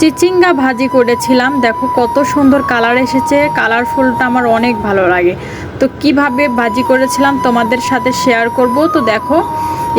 চিচিঙ্গা ভাজি করেছিলাম। দেখো কত সুন্দর কালার এসেছে। কালারফুলটা আমার অনেক ভালো লাগে। তো কীভাবে ভাজি করেছিলাম তোমাদের সাথে শেয়ার করব? তো দেখো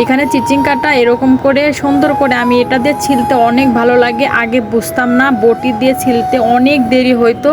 এখানে চিচিঙ্গাটা এরকম করে সুন্দর করে আমি এটা দিয়ে ছিলতে অনেক ভালো লাগে। আগে বুঝতাম না, বটি দিয়ে ছিলতে অনেক দেরি হইতো।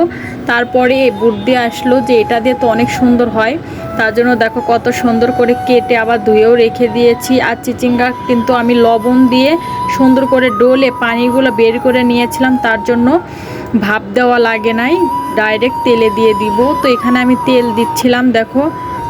তারপরে বুট আসলো যে এটা দিয়ে তো অনেক সুন্দর হয়। তার জন্য দেখো কত সুন্দর করে কেটে আবার ধুয়েও রেখে দিয়েছি। আর চিচিঙ্গা কিন্তু আমি লবণ দিয়ে সুন্দর করে ডোলে পানিগুলো বের করে নিয়েছিলাম। তার জন্য ভাপ দেওয়া লাগে নাই, ডাইরেক্ট তেলে দিয়ে দিব। তো এখানে আমি তেল দিচ্ছিলাম, দেখো।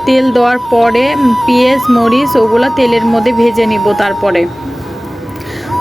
তেল দেওয়ার পরে পেঁয়াজ, মরিচ ওগুলো তেলের মধ্যে ভেজে নিব তারপরে।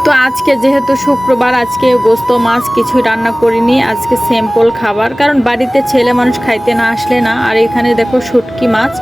তো আজকে যেহেতু শুক্রবার, আজকে গোস্ত, মাছ কিছুই রান্না করিনি, আজকে সিম্পল খাবার। কারণ বাড়িতে ছেলে মানুষ খাইতে না আসলে না। আর এখানে দেখো শুটকি মাছ,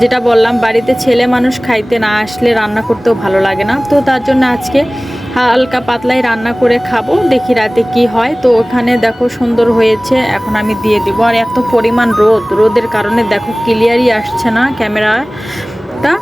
যেটা বললাম, বাড়িতে ছেলে মানুষ খাইতে না আসলে রান্না করতেও ভালো লাগে না। তো তার জন্য আজকে হালকা পাতলাই রান্না করে খাব, দেখি রাতে কি হয়। তো ওখানে দেখো সুন্দর হয়েছে, এখন আমি দিয়ে দিব। আর এত পরিমাণ রোদ, রোদের কারণে দেখো ক্লিয়ারই আসছে না ক্যামেরাটা।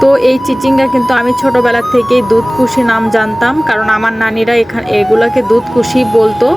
তো এই চিচিঙ্গা কিন্তু আমি ছোটোবেলা থেকেই দুধকুশি নাম জানতাম, কারণ আমার নানিরা এখানে এগুলোকে দুধকুশি বলতো,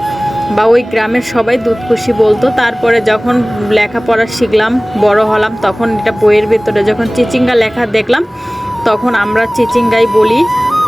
বা ওই গ্রামের সবাই দুধকুশি বলতো। তারপরে যখন লেখাপড়া শিখলাম, বড় হলাম, তখন এটা বইয়ের ভেতরে যখন চিচিঙ্গা লেখা দেখলাম, তখন আমরা চিচিঙ্গাই বলি।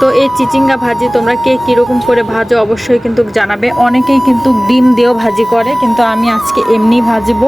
তো এই চিচিঙ্গা ভাজি তোমরা কে কীরকম করে ভাজো অবশ্যই কিন্তু জানাবে। অনেকেই কিন্তু ডিম দিয়েও ভাজি করে, কিন্তু আমি আজকে এমনি ভাজিব।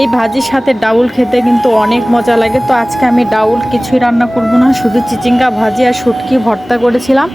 এই ভাজির সাথে ডাউল খেতে কিন্তু অনেক মজা লাগে, তো আজকে আমি ডাউল কিছুই রান্না করব না, শুধু চিচিঙ্গা ভাজি আর শুটকি ভর্তা করেছিলাম।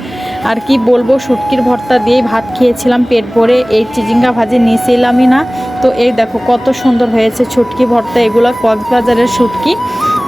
আর কি বলব, শুটকির ভর্তা দিয়েই ভাত খেয়েছিলাম, পেট ভরে এই চিচিঙ্গা ভাজি নিয়েছিলামই না। তো এই দেখো কত সুন্দর হয়েছে শুটকি ভর্তা, এগুলো কক্সবাজারের শুটকি।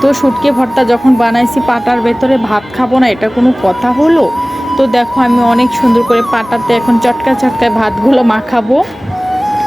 তো শুটকি ভর্তা যখন বানাইছি পাটার ভেতরে ভাত খাব না, এটা কোনো কথা হলো? তো দেখো আমি অনেক সুন্দর করে পাটাতে এখন চটকা চটকায় ভাতগুলো মাখাবো।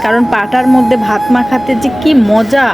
কারণ পাটার মধ্যে ভাত মাখাতে যে কি মজা!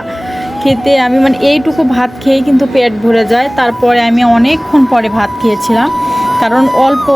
খেতে আমি মানে এইটুকু ভাত খেয়েই কিন্তু পেট ভরে যায়। তারপরে আমি অনেকক্ষণ পরে ভাত খেয়েছিলাম। কারণ অল্প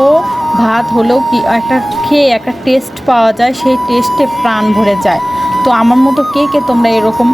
ভাত হলেও কি একটা খেয়ে একটা টেস্ট পাওয়া যায়, সেই টেস্টে প্রাণ ভরে যায়। তো আমার মতো কে কে তোমরা এরকম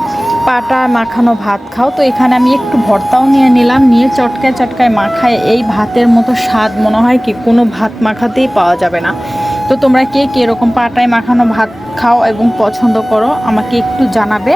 পাটা, মাখানো ভাত খাও। তো এখানে আমি একটু ভর্তাও নিয়ে নিলাম, নিয়ে চটকায় চটকায় মাখায়। এই ভাতের মতো স্বাদ মনে হয় কি, কোনো ভাত মাখাতেই পাওয়া যাবে না। তো তোমরা কে কে এরকম পাটায় মাখানো ভাত খাও এবং পছন্দ করো, আমাকে একটু জানাবে।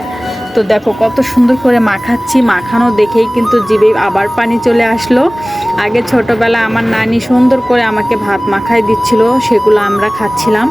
তো দেখো কত সুন্দর করে মাখাচ্ছি, মাখানো দেখেই কিন্তু জিভে আবার পানি চলে আসলো। আগে ছোটোবেলা আমার নানি সুন্দর করে আমাকে ভাত মাখাই দিচ্ছিল, সেগুলো আমরা খাচ্ছিলাম।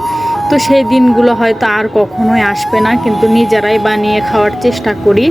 তো সেই দিনগুলো হয়তো আর কখনোই আসবে না, কিন্তু নিজেরাই বানিয়ে খাওয়ার চেষ্টা করি।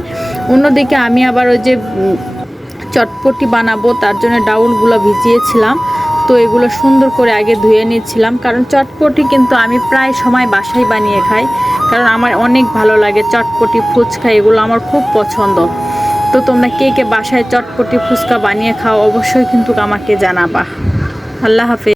অন্যদিকে আমি আবার ওই যে চটপটি বানাবো, তার জন্য ডাউলগুলো ভিজিয়েছিলাম। তো এগুলো সুন্দর করে আগে ধুয়ে নিচ্ছিলাম, কারণ চটপটি কিন্তু আমি প্রায় সময় বাসায় বানিয়ে খাই, কারণ আমার অনেক ভালো লাগে চটপটি ফুচকা, এগুলো আমার খুব পছন্দ। তো তোমরা কে কে বাসায় চটপটি ফুচকা বানিয়ে খাও অবশ্যই কিন্তু আমাকে জানাবা। আল্লাহ হাফেজ।